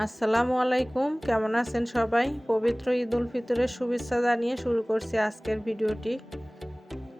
আসসালামু আলাইকুম। কেমন আছেন সবাই? পবিত্র ঈদ উল ফিতরের শুভেচ্ছা জানিয়ে শুরু করছি আজকের ভিডিওটি।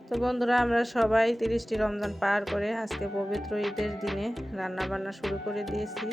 তো বন্ধুরা, আমরা সবাই তিরিশটি রমজান পার করে আজকে পবিত্র ঈদের দিনে রান্না বান্না শুরু করে দিয়েছি।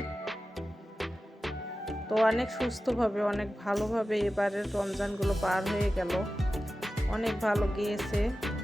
তো অনেক সুস্থভাবে, অনেক ভালোভাবে এবারের রমজানগুলো পার হয়ে গেল। অনেক ভালো গিয়েছে,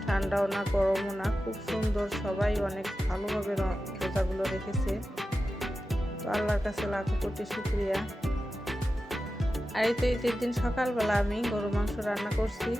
ঠান্ডাও না, গরমও না, খুব সুন্দর, সবাই অনেক ভালোভাবে রোজাগুলো রেখেছে। তো আল্লাহর কাছে লাখো কোটি শুক্রিয়া। আর এই তো ঈদের দিন সকালবেলা আমি গরু মাংস রান্না করছি।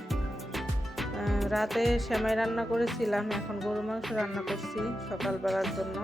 রাতে সেমাই রান্না করেছিলাম, এখন গরু মাংস রান্না করছি সকালবেলার জন্য।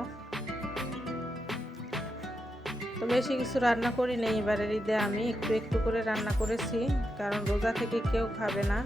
তো বেশি কিছু রান্না করি নেই, এবারের ঈদে আমি একটু একটু করে রান্না করেছি, কারণ রোজা থেকে কেউ খাবে না।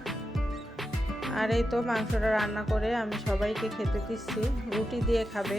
আর এই তো মাংসটা রান্না করে আমি সবাইকে খেতে দিচ্ছি, রুটি দিয়ে খাবে।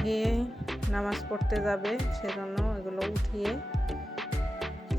খেয়ে নামাজ পড়তে যাবে, সেজন্য এগুলো উঠিয়ে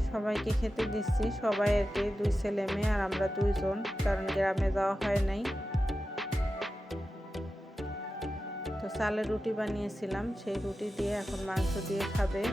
সবাইকে খেতে দিচ্ছি। সবাই আর কি, দুই ছেলে মেয়ে আর আমরা দুইজন, কারণ গ্রামে যাওয়া হয় নাই। তো চালের রুটি বানিয়েছিলাম, সেই রুটি দিয়ে এখন মাংস দিয়ে খাবে।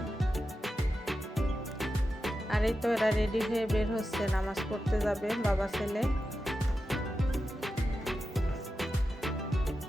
আর এই তো এরা রেডি হয়ে বের হচ্ছে, নামাজ পড়তে যাবে বাবা ছেলে।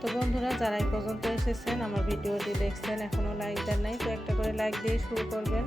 তো বন্ধুরা, যারা এই পর্যন্ত এসেছেন, আমার ভিডিওটি দেখছেন, এখনও লাইক দেন নাই, তো একটা করে লাইক দিয়ে শুরু করবেন।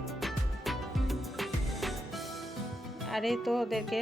আর এই তো ওদেরকে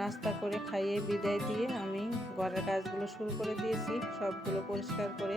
নাস্তা করে খাইয়ে বিদায় দিয়ে আমি ঘরের কাজগুলো শুরু করে দিয়েছি, সবগুলো পরিষ্কার করে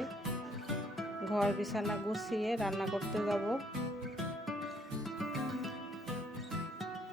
ঘর বিছানা গুছিয়ে রান্না করতে যাব।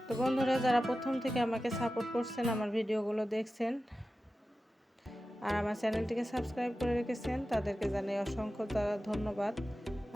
তো বন্ধুরা, যারা প্রথম থেকে আমাকে সাপোর্ট করছেন, আমার ভিডিওগুলো দেখছেন আর আমার চ্যানেলটিকে সাবস্ক্রাইব করে রেখেছেন, তাদেরকে জানাই অসংখ্য তারা ধন্যবাদ।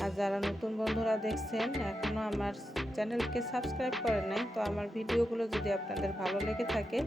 আর যারা নতুন বন্ধুরা দেখছেন এখনও আমার চ্যানেলকে সাবস্ক্রাইব করেন নাই, তো আমার ভিডিওগুলো যদি আপনাদের ভালো লেগে থাকে,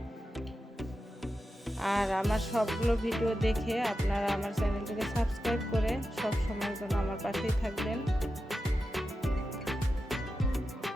আর আমার সবগুলো ভিডিও দেখে আপনারা আমার চ্যানেলটিকে সাবস্ক্রাইব করে সব সময়ের জন্য আমার পাশেই থাকবেন।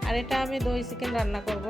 আর এটা আমি দই চিকেন রান্না করব,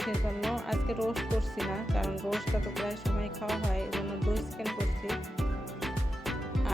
সেজন্য আজকে রোস্ট করছি না, কারণ রোস্টটা তো প্রায় সময় খাওয়া হয় এই জন্য দই চিকেন করছি।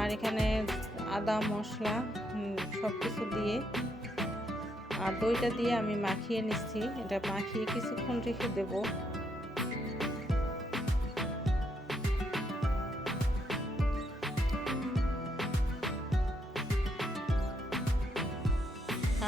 আর এখানে আদা, মশলা সব কিছু দিয়ে, আর দইটা দিয়ে আমি মাখিয়ে নিচ্ছি, এটা মাখিয়ে কিছুক্ষণ রেখে দেব।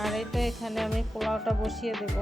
আর এটা এখানে আমি পোলাওটা বসিয়ে দেব।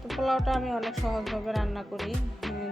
তো পোলাওটা আমি অনেক সহজভাবে রান্না করি।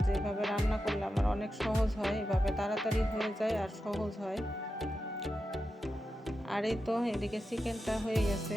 যেভাবে রান্না করলে আমার অনেক সহজ হয়, এভাবে তাড়াতাড়ি হয়ে যায় আর সহজ হয়। আর এই তো এদিকে চিকেনটা হয়ে গেছে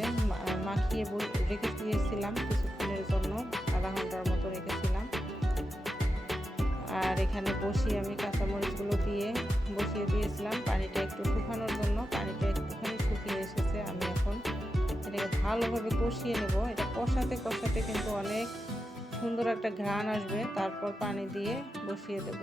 মাখিয়ে রেখে দিয়েছিলাম কিছুক্ষণের জন্য, আধা ঘণ্টার মতো রেখেছিলাম। আর এখানে বসিয়ে আমি কাঁচামরিচগুলো দিয়ে বসিয়ে দিয়েছিলাম। পানিটা একটু শুকানোর জন্য। পানিটা একটুখানি শুকিয়ে এসেছে। আমি এখন এটাকে ভালোভাবে কষিয়ে নেব। এটা কষাতে কষাতে কিন্তু অনেক সুন্দর একটা ঘ্রাণ আসবে। তারপর পানি দিয়ে বসিয়ে দেব।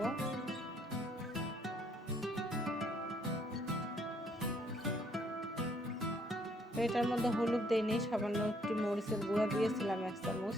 এটার মধ্যে হলুদ দেয়নি সামান্য একটি মরিচের গুঁড়া দিয়েছিলাম এক চামচ।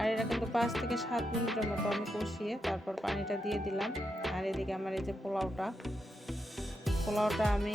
আর এটা কিন্তু পাঁচ থেকে সাত মিনিটের মতো আমি কষিয়ে তারপর পানিটা দিয়ে দিলাম। আর এদিকে আমার এই যে পোলাওটা পোলাওটা আমি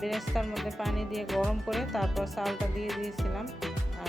বেরেস্তার মধ্যে পানি দিয়ে গরম করে তারপর চালটা দিয়ে দিয়েছিলাম।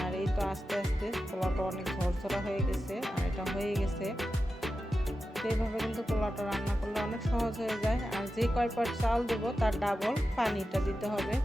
আর এই তো আস্তে আস্তে পোলাওটা অনেক ঝরঝরা হয়ে গেছে, আর এটা হয়ে গেছে। এইভাবে কিন্তু পোলাওটা রান্না করলে অনেক সহজ হয়ে যায়। আর যে কয় পট চাল দেবো তার ডাবল পানিটা দিতে হবে।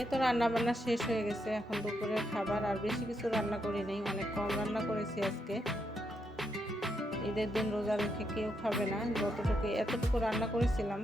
এই তো রান্না বান্না শেষ হয়ে গেছে। এখন দুপুরের খাবার আর বেশি কিছু রান্না করি নেই, অনেক কম রান্না করেছি আজকে। ঈদের দিন রোজা রেখে কেউ খাবে না, যতটুকু এতটুকু রান্না করেছিলাম।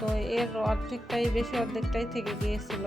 তো এর অর্ধেকটাই, বেশি অর্ধেকটাই থেকে গিয়েছিল।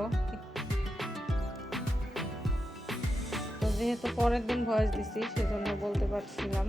তো যেহেতু পরের দিন ভয়েস দিছি, সেজন্য বলতে পারছিলাম।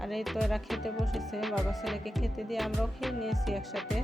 আর এই তো এরা খেতে বসেছে, বাবা ছেলেকে খেতে দিয়ে আমরাও খেয়ে নিয়েছি একসাথে।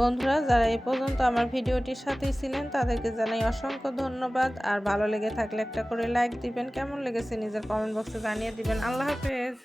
বন্ধুরা, যারা এ পর্যন্ত আমার ভিডিওটির সাথেই ছিলেন, তাদেরকে জানাই অসংখ্য ধন্যবাদ। আর ভালো লেগে থাকলে একটা করে লাইক দিবেন, কেমন লেগেছে নিজের কমেন্ট বক্সে জানিয়ে দিবেন। আল্লাহ হাফেজ।